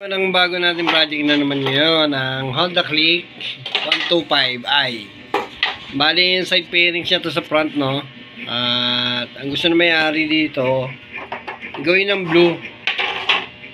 Ang bago natin project na naman ngayon, ang Honda Click 125i. Bali, yung side pairing siya to sa front, no? At ang gusto na may-ari dito, gawin ng blue.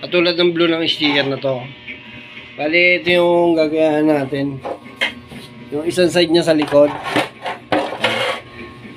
Katulad ng blue ng sticker na to. Bali, ito yung gagayahan natin. Yung isang side niya sa likod.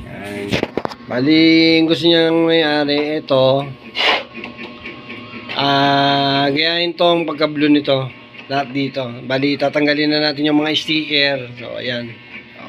Yan. Bali, gusto niya ng may-ari, ito, Ah, gayahin tong pagka-blue nito. Lahat dito. Bali, tatanggalin na natin yung mga sticker. So, ayan. So,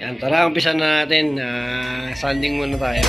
yan, tara, umpisa na natin. Ah, sanding muna tayo.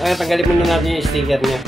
Ay, tanggalin muna natin yung sticker niya.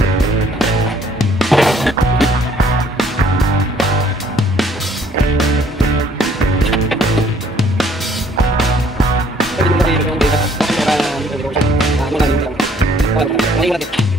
So,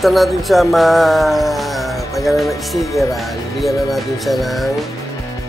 After natin siya matanggalan ng sticker, ah, liliyan na natin siya ng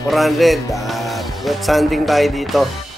400 at wet sanding tayo dito.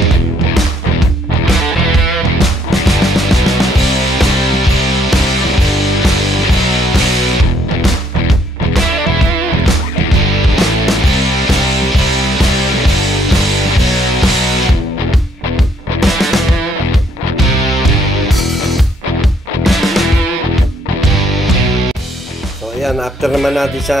After naman natin siya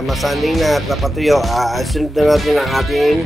masanding na at napatuyo, uh, sunod na natin ang ating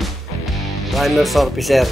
primer surfacer.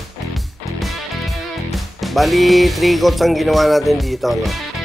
Bali, 3 coats ang ginawa natin dito. No?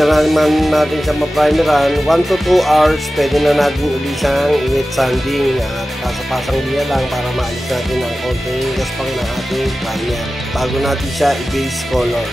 After naman natin siya ma-primeran, 1 to 2 hours, pwede na natin uli siyang i-wet sanding. At pasapasang liya lang para maalis natin ang konting gaspang ng ating primer bago natin siya i-base color.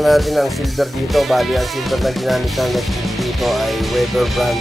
Na natin ang silver dito. Bali, ang silver na ginamit natin dito ay Weber brand.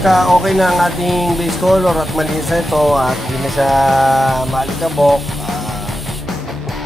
Pagka okay na ang ating base color at malinis na ito at hindi na siya maalikabok, uh,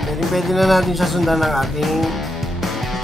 pwede, na natin siya sundan ng ating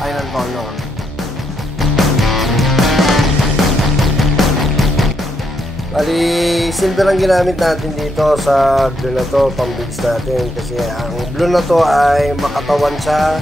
final color. Bali, silver ang ginamit natin dito sa blue na to, pang base natin. Kasi ang blue na to ay makatawan siya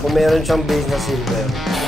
kung meron siyang base na silver.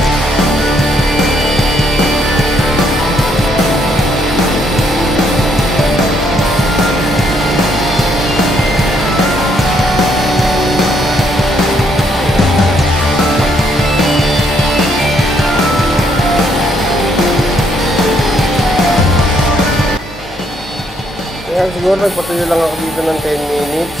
Kaya siguro nagpatuloy lang ako dito ng 10 minutes.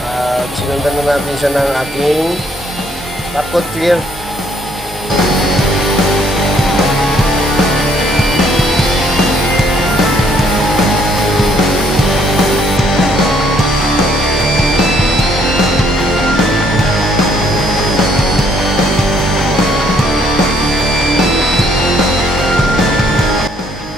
At sinundan na natin siya ng ating top coat clear.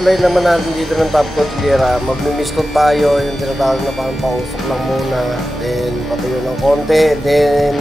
So, apply naman natin dito ng top coat clear. ah. Magmi-miscoat tayo, yung tinatawag na parang pausok lang muna. Then, patuyo ng konti. Then,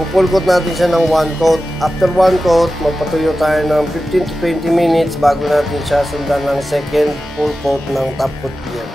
pupul coat natin siya ng one coat. After one coat, magpatuyo tayo ng 15 to 20 minutes bago natin siya sundan ng second full coat ng top coat clear.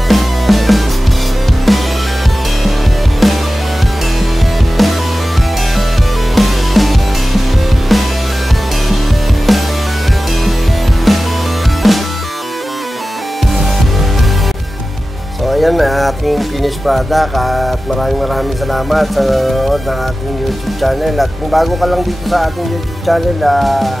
Ating finished product at maraming maraming salamat sa nanonood ng ating YouTube channel. At kung bago ka lang dito sa ating YouTube channel, ah,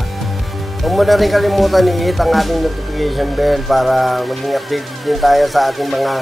huwag mo na rin kalimutan i-hit ang ating notification bell para maging updated din tayo sa ating mga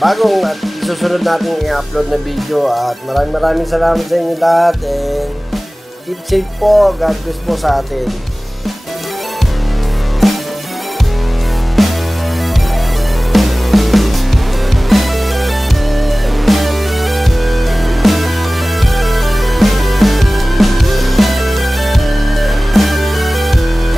bagong at susunod nating i-upload na video. At maraming maraming salamat sa inyo lahat and keep safe po. God bless po sa atin.